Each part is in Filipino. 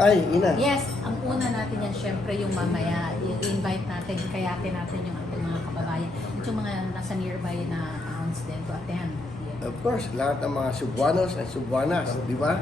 Ay, ina. Yes, ang una natin yan, syempre yung mamaya, i-invite natin, kayatin natin yung ating mga kababayan. At yung mga nasa nearby na towns din to attend. Of course, lahat ng mga Cebuanos and Cebuanas, di ba?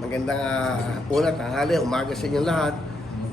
Magandang uh, una, tanghali, umaga sa inyong lahat.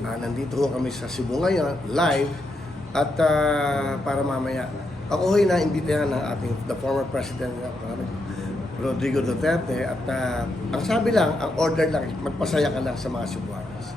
Ah, nandito ho kami sa Cebu ngayon, live. At ah, para mamaya, ako ho'y naimbitahan ng ating, the former president, uh, Rodrigo Duterte. At ah, ang sabi lang, ang order lang, magpasaya ka lang sa mga Cebuanos.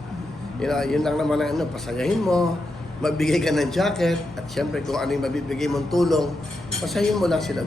You know, yun lang naman ang ano, pasayahin mo, magbigay ka ng jacket, at syempre kung ano yung mabibigay mong tulong, pasayahin mo lang sila.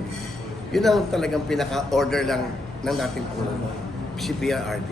Yun ang talagang pinaka-order lang ng dating Pangulo, si PRRD.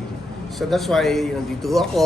So that's why nandito ho ako.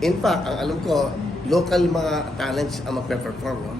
In fact, ang alam ko, local mga talents ang magpe-perform. No?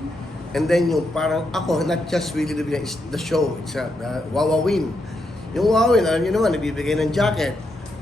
And then yung parang ako, not just really the, it's the show, it's a uh, Wawawin. Yung Wawawin, alam niyo naman, nagbibigay ng jacket.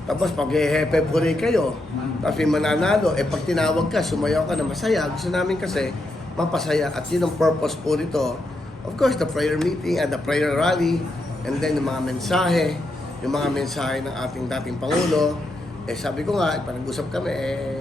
Tapos pag hepe puri kayo, tapos yung mananalo, eh pag tinawag ka, sumayaw ka na masaya. Gusto namin kasi mapasaya at yun ang purpose po nito. Of course, the prayer meeting and the prayer rally and then yung mga mensahe, yung mga mensahe ng ating dating Pangulo. Eh sabi ko nga, panag-usap kami, eh,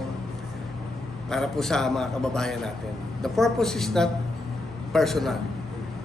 para po sa mga kababayan natin. The purpose is not personal.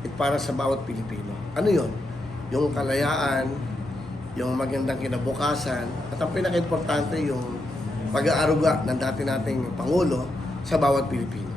It para sa bawat Pilipino. Ano yun? Yung kalayaan, yung magandang kinabukasan, at ang pinaka-importante yung pag-aaruga ng dati nating Pangulo sa bawat Pilipino.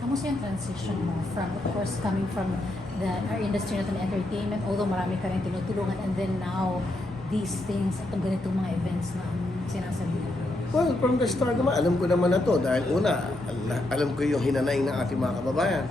Kamusta yung transition mo from, of course, coming from the our industry natin entertainment, although marami ka rin tinutulungan, and then now, these things, at ganitong mga events na sinasabi mo. Well, from the start naman, alam ko naman na to dahil una, al- alam ko yung hinanaing ng ating mga kababayan.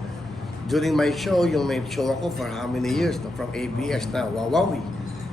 During my show, yung may show ako for how many years, no? from ABS na Wawawi,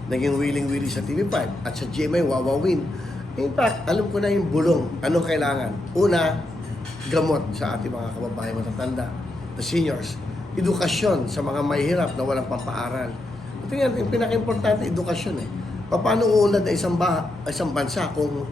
naging Willing Willy sa TV5, at sa GMA Wawawin. In fact, alam ko na yung bulong, anong kailangan. Una, gamot sa ating mga kababayan matatanda, the seniors. Edukasyon sa mga mahihirap na walang pampaaral. Ito yan, yung pinaka-importante, edukasyon eh. Paano uunlad na isang, ba, isang bansa kung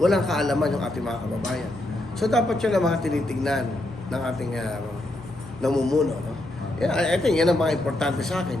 walang kaalaman yung ating mga kababayan. So dapat yun ang mga tinitignan ng ating uh, namumuno. No? Yeah, I I think yan ang mga importante sa akin.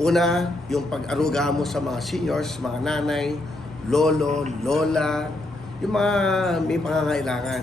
Una, yung pag-aruga mo sa mga seniors, mga nanay, lolo, lola, yung mga may pangangailangan.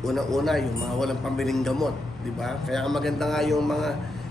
Una-una, yung mga walang pambiling gamot, di ba? Kaya maganda nga yung mga,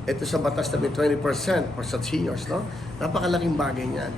ito sa batas na may 20% for sa seniors, no? Napakalaking bagay niyan.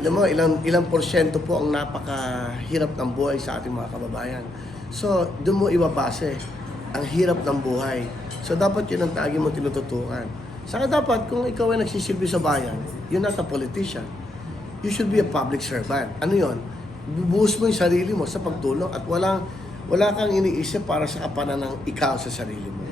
Alam mo, ilang, ilang porsyento po ang napakahirap ng buhay sa ating mga kababayan. So, doon mo ibabase ang hirap ng buhay. So, dapat yun ang tagi mo tinututukan. Saka dapat, kung ikaw ay nagsisilbi sa bayan, you're not a politician. You should be a public servant. Ano yon? Bubuhos mo yung sarili mo sa pagtulong at walang, wala kang iniisip para sa kapanan ng ikaw sa sarili mo.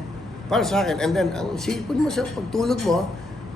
Para sa akin. And then, ang sipon mo sa pagtulog mo,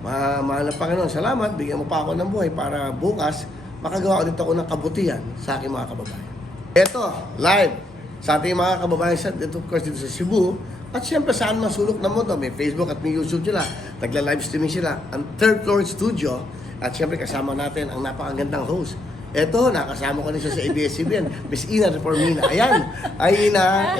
Ma mahal na Panginoon, salamat, bigyan mo pa ako ng buhay para bukas makagawa ulit ako ng kabutihan sa aking mga kababayan. Ito, live sa ating mga kababayan sa dito, of course, dito sa Cebu. At siyempre, saan man sulok ng mundo, may Facebook at may YouTube sila. Nagla-live streaming sila. Ang third floor studio. At siyempre, kasama natin ang napakagandang host. Ito, nakasama ko rin siya sa ABS-CBN. Miss Ina Reformina. Ayan. Ay, Ina.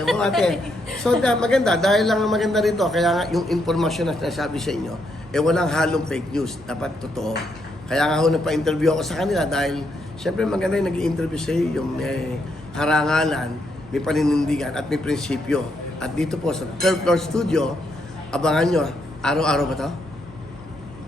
Ewan natin. So, da, maganda. Dahil lang maganda rito, kaya nga yung informasyon na sinasabi sa inyo, eh walang halong fake news. Dapat totoo. Kaya nga ho, nagpa-interview ako sa kanila dahil siyempre maganda yung nag-interview sa iyo, yung may karangalan, may paninindigan at may prinsipyo. At dito po sa third floor studio, abangan nyo, araw-araw ba to?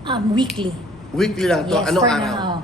Um, weekly. Weekly lang to. Yes, Anong for araw? now.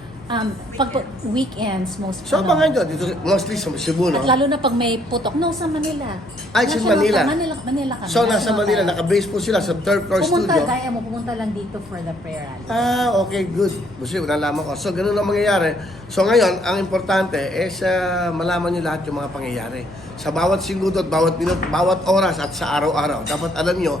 Um, pag po- weekends, most So, ano, abangan nyo. Dito, mostly sa Cebu, no? At lalo na pag may putok. No, sa Manila. Ay, sa National- Manila. Manila, Manila kami. So, nasa National Manila, Time. naka-base po sila sa third floor Pumunta, studio. kaya mo, pumunta lang dito for the prayer rally. Ah, okay, good. Kasi nalaman ko. So, ganun ang mangyayari. So, ngayon, ang importante is uh, malaman nyo lahat yung mga pangyayari. Sa bawat segundo at bawat minuto, bawat oras at sa araw-araw. Dapat alam nyo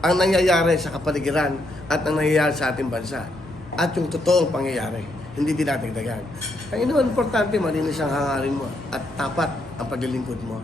ang nangyayari sa kapaligiran at ang nangyayari sa ating bansa. At yung totoong pangyayari. Hindi dinadagdagan. Ang ino importante, malinis ang hangarin mo at tapat ang paglilingkod mo.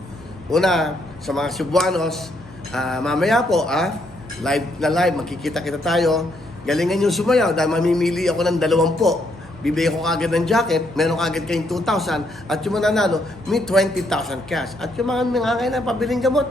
Una, sa mga Cebuanos, ah, mamaya po, ah, live na live, makikita-kita tayo. Galingan yung sumayaw dahil mamimili ako ng dalawampu. Bibigyan ko kagad ng jacket, meron kagad kayong 2,000 at yung mananalo, may 20,000 cash. At yung mga nangangailangan pabiling gamot,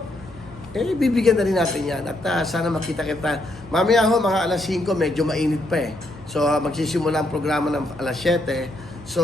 eh, bibigyan na rin natin yan. At ah, sana makita kita. Mamaya ho, mga alas 5, medyo mainit pa eh. So, ah, magsisimula ang programa ng alas 7. So,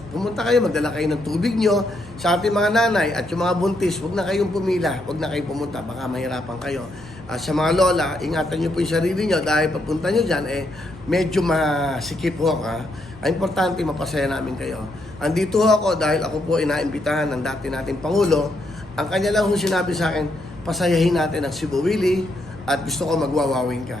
pumunta kayo, magdala kayo ng tubig nyo sa ating mga nanay at yung mga buntis, huwag na kayong pumila, huwag na kayong pumunta, baka mahirapan kayo. At sa mga lola, ingatan nyo po yung sarili nyo dahil papunta nyo dyan, eh, medyo masikip ho ha. Ang importante, mapasaya namin kayo. Andito ho ako dahil ako po inaimbitahan ng dati nating Pangulo. Ang kanya lang ho sinabi sa akin, pasayahin natin ang Cebu Willie at gusto ko magwawawing ka.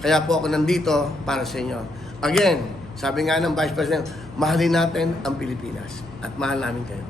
Kaya po ako nandito para sa inyo. Again, sabi nga ng Vice President, mahalin natin ang Pilipinas at mahal namin kayo.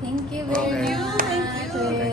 Thank you very Okay. much. Okay.